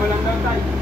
Malam.